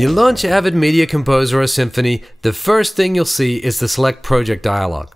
you launch Avid Media Composer or Symphony, the first thing you'll see is the Select Project dialog.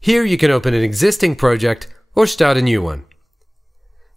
Here you can open an existing project or start a new one.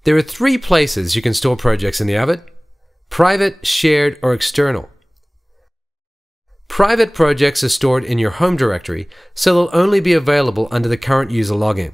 There are three places you can store projects in the Avid private, shared, or external. Private projects are stored in your home directory, so they'll only be available under the current user login.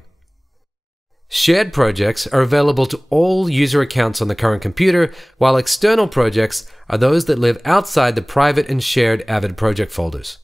Shared projects are available to all user accounts on the current computer, while external projects are those that live outside the private and shared Avid project folders.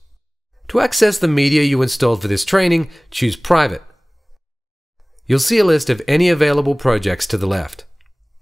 To access the media you installed for this training, choose Private. You'll see a list of any available projects to the left.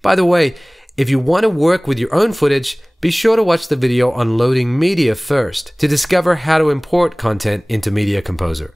By the way, if you want to work with your own footage, be sure to watch the video on loading media first to discover how to import content into Media Composer.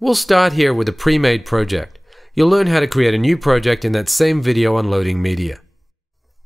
We'll start here with a pre-made project. You'll learn how to create a new project in that same video on loading media.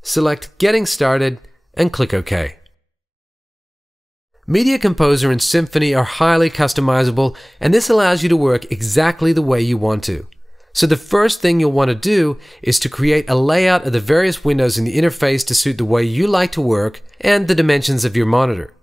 Select Getting Started and click OK. Media Composer and Symphony are highly customizable, and this allows you to work exactly the way you want to. So the first thing you'll want to do is to create a layout of the various windows in the interface to suit the way you like to work and the dimensions of your monitor.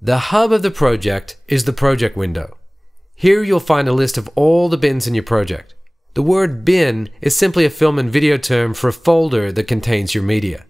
The hub of the project is the project window. Here you'll find a list of all the bins in your project. The word bin is simply a film and video term for a folder that contains your media.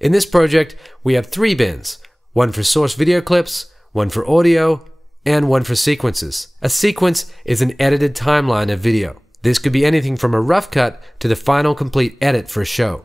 In this project, we have three bins, one for source video clips, one for audio, and one for sequences. A sequence is an edited timeline of video. This could be anything from a rough cut to the final complete edit for a show.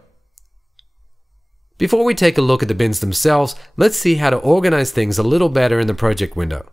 Before we take a look at the bins themselves, let's see how to organize things a little better in the project window.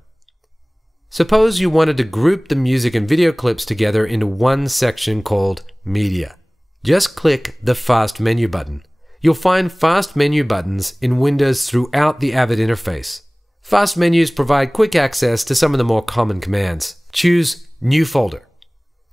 Suppose you wanted to group the music and video clips together into one section called Media. Just click the Fast Menu button. You'll find Fast Menu buttons in windows throughout the Avid interface. Fast menus provide quick access to some of the more common commands. Choose New Folder.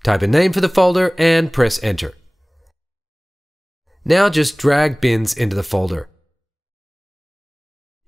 Type a name for the folder and press Enter. Now just drag bins into the folder.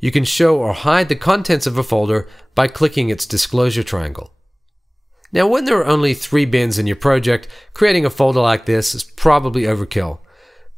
You can show or hide the contents of a folder by clicking its disclosure triangle. Now, when there are only three bins in your project, creating a folder like this is probably overkill.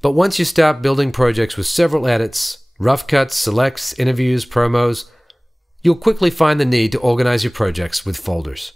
But once you start building projects with several edits, rough cuts, selects, interviews, promos, you'll quickly find the need to organize your projects with folders.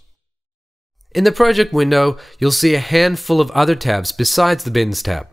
In the project window, you'll see a handful of other tabs besides the Bins tab.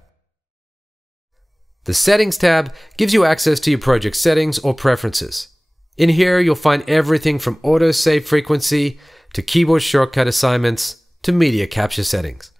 The Settings tab gives you access to your project settings or preferences. In here, you'll find everything from autosave frequency to keyboard shortcut assignments to media capture settings.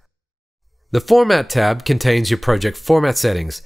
The Format tab contains your project format settings.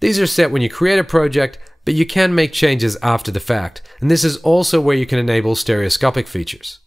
These are set when you create a project, but you can make changes after the fact, and this is also where you can enable stereoscopic features.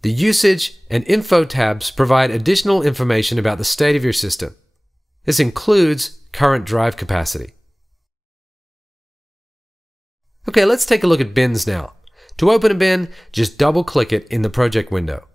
The Usage and Info tabs provide additional information about the state of your system. This includes current drive capacity. Okay, let's take a look at bins now. To open a bin, just double click it in the project window.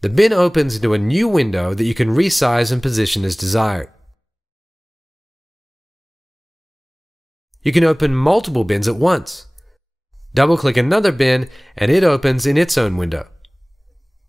The bin opens into a new window that you can resize and position as desired. You can open multiple bins at once. Double click another bin and it opens in its own window.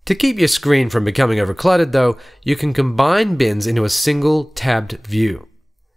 To keep your screen from becoming overcluttered though, you can combine bins into a single tabbed view.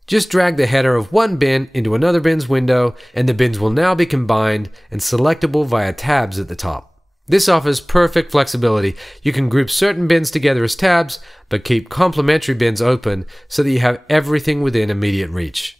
Just drag the header of one bin into another bin's window, and the bins will now be combined and selectable via tabs at the top. This offers perfect flexibility. You can group certain bins together as tabs, but keep complementary bins open so that you have everything within immediate reach.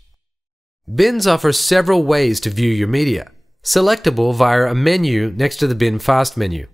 Bins offer several ways to view your media, selectable via a menu next to the bin fast menu.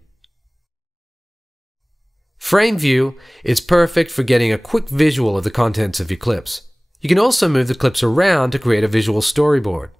Frame view is perfect for getting a quick visual of the contents of your clips. You can also move the clips around to create a visual storyboard.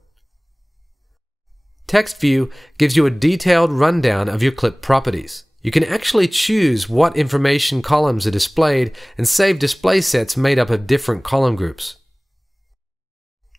Text View gives you a detailed rundown of your clip properties. You can actually choose what information columns are displayed and save display sets made up of different column groups.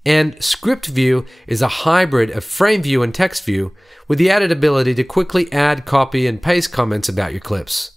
And Script View is a hybrid of Frame View and Text View with the added ability to quickly add, copy, and paste comments about your clips.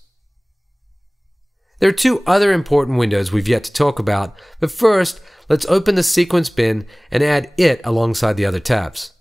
There are two other important windows we've yet to talk about, but first, let's open the sequence bin and add it alongside the other tabs.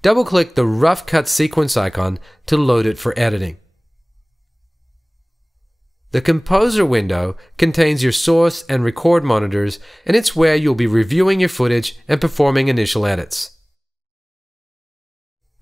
Double click the rough cut sequence icon to load it for editing. The Composer window contains your source and record monitors, and it's where you'll be reviewing your footage and performing initial edits.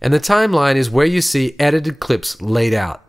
And the timeline is where you see edited clips laid out.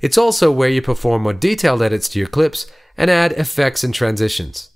It's also where you perform more detailed edits to your clips and add effects and transitions.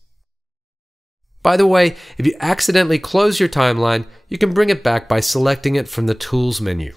By the way, if you accidentally close your timeline, you can bring it back by selecting it from the Tools menu.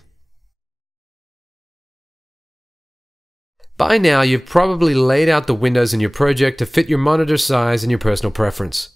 By now, you've probably laid out the windows in your project to fit your monitor size and your personal preference.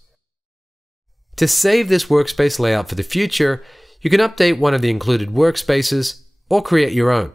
To save this workspace layout for the future, you can update one of the included workspaces or create your own.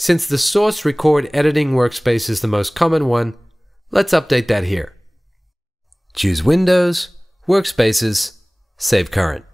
Since the source record editing workspace is the most common one, let's update that here. Choose Windows, Workspaces, Save Current.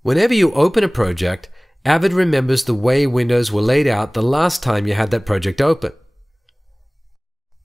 Whenever you open a project, Avid remembers the way windows were laid out the last time you had that project open.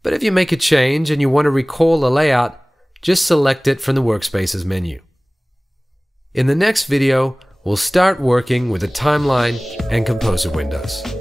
But if you make a change and you want to recall a layout, just select it from the Workspaces menu. In the next video, we'll start working with the timeline and composer windows.